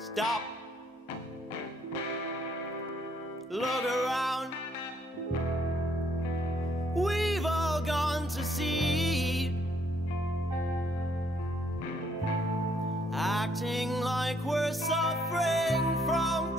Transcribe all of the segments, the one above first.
Stop. Look around. We've all gone to seed, Acting like we're suffering from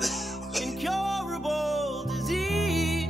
incurable disease.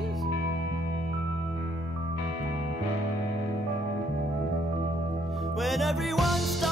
When everyone stops.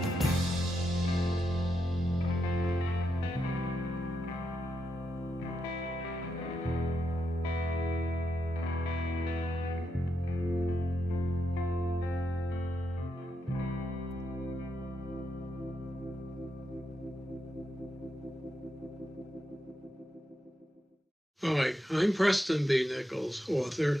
Hi, I'm Preston B. Nichols, author.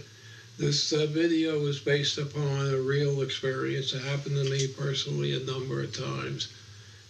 This uh, video is based upon a real experience that happened to me personally a number of times,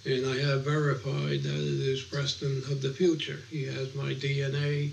and I have verified that it is Preston of the future. He has my DNA,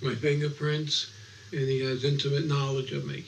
my fingerprints, and he has intimate knowledge of me.